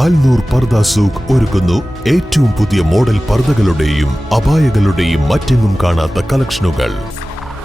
ആൽനൂർ പർദ സൂഖ് ഒരുക്കുന്നു ഏറ്റവും പുതിയ മോഡൽ പർദകളുടെയും അപായകളുടെയും മറ്റെങ്ങും കാണാത്ത കളക്ഷനുകൾ.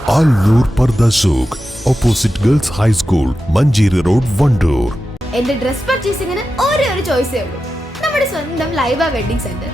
Alnoor Pardha Souq opposite girls high school Manjeri road Wandoor. എന്റെ ഡ്രസ് പർച്ചേസിംഗിന് ഒരേ ഒരു ചോയ്സേ ഉള്ളൂ. നമ്മുടെ സ്വന്തം Laiba wedding centre.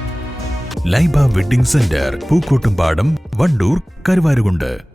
Laiba wedding centre Pookkottumpadam Wandoor Karuvarakundu.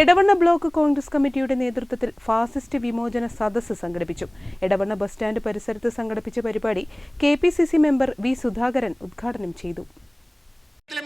Edavanna block Congress കമ്മിറ്റിയുടെ നേതൃത്വത്തിൽ ഫാസിസ്റ്റ് വിമോചന സദസ്സ് സംഘടിപ്പിച്ചു. എടവണ്ണ ബസ് സ്റ്റാൻഡ് പരിസരത്ത് സംഘടിപ്പിച്ച പരിപാടി K P C C member V Sudhakaran ഉദ്ഘാടനം ചെയ്തു.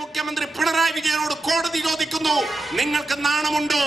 മുഖ്യമന്ത്രി പിണറായി വിജയനോട് കോടതി ചോദിക്കുന്നു. നിങ്ങൾക്ക് നാണമുണ്ടോ?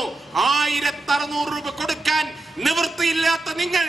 ആയിരത്തി അറുന്നൂറ് രൂപ കൊടുക്കാൻ നിവൃത്തിയില്ലാത്ത നിങ്ങൾ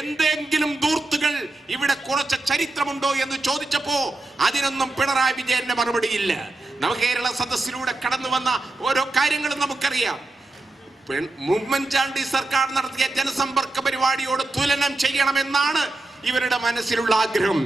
എന്തെങ്കിലും ദൂർത്തുകൾ ഇവിടെ കുറച്ച് ചരിത്രമുണ്ടോ എന്ന് ചോദിച്ചപ്പോ അതിനൊന്നും പിണറായി വിജയന്റെ മറുപടിയില്ല. നമുക്ക് കേരള സദസ്സിലൂടെ കടന്നു വന്ന ഓരോ കാര്യങ്ങളും നമുക്കറിയാം. ഉമ്മൻചാണ്ടി സർക്കാർ നടത്തിയ ജനസമ്പർക്ക പരിപാടിയോട് തുലനം ചെയ്യണമെന്നാണ് ഇവരുടെ മനസ്സിലുള്ള ആഗ്രഹം.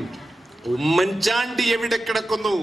ഉമ്മൻചാണ്ടി എവിടെ കിടക്കുന്നു?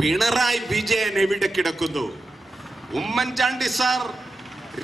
പിണറായി വിജയൻ എവിടെ കിടക്കുന്നു? ഉമ്മൻചാണ്ടി സാർ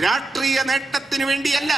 രാഷ്ട്രീയ നേട്ടത്തിന് വേണ്ടിയല്ല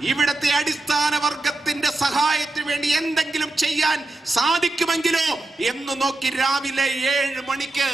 ഇവിടത്തെ അടിസ്ഥാന വർഗത്തിന്റെ സഹായത്തിന് വേണ്ടി എന്തെങ്കിലും ചെയ്യാൻ സാധിക്കുമെങ്കിലോ എന്ന് നോക്കി രാവിലെ ഏഴ് മണിക്ക്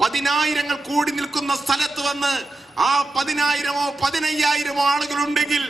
പതിനായിരങ്ങൾ കൂടി നിൽക്കുന്ന സ്ഥലത്ത് വന്ന് ആ പതിനായിരമോ പതിനയ്യായിരമോ ആളുകളുണ്ടെങ്കിൽ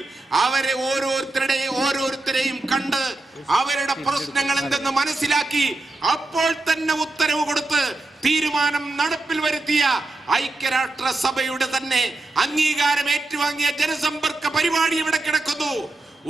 അവരെ ഓരോരുത്തരുടെയും ഓരോരുത്തരെയും കണ്ട് അവരുടെ പ്രശ്നങ്ങൾ എന്തെന്ന് മനസ്സിലാക്കി അപ്പോൾ തന്നെ ഉത്തരവ് കൊടുത്ത് തീരുമാനം നടപ്പിൽ വരുത്തിയ ഐക്യരാഷ്ട്ര സഭയുടെ തന്നെ അംഗീകാരം ഏറ്റുവാങ്ങിയ ജനസമ്പർക്ക പരിപാടി ഇവിടെ കിടക്കുന്നു.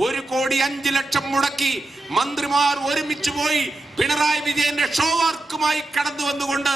ഒരു കോടി അഞ്ചു ലക്ഷം മുടക്കി മന്ത്രിമാർ ഒരുമിച്ച് പോയി പിണറായി വിജയന്റെ ഷോ വർക്കുമായി കടന്നു വന്നുകൊണ്ട്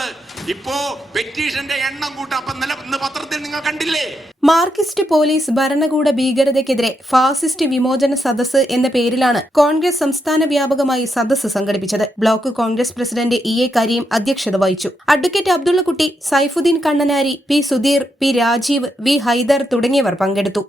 ഇപ്പോ പെറ്റീഷന്റെ എണ്ണം കൂട്ടാ അപ്പൊ ഇന്ന് പത്രത്തിൽ നിങ്ങൾ കണ്ടില്ലേ? മാർക്സിസ്റ്റ് പോലീസ് ഭരണകൂട ഭീകരതയ്ക്കെതിരെ ഫാസിസ്റ്റ് വിമോചന സദസ് എന്ന പേരിലാണ് കോൺഗ്രസ് സംസ്ഥാന വ്യാപകമായി സദസ് സംഘടിപ്പിച്ചത്. Block Congress president E A Kareem അധ്യക്ഷത വഹിച്ചു. Advocate Abdullakutty Saifuddin Kannanari P Sudheer P Rajeev V Haidar തുടങ്ങിയവർ പങ്കെടുത്തു.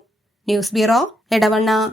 News bureau Edavanna.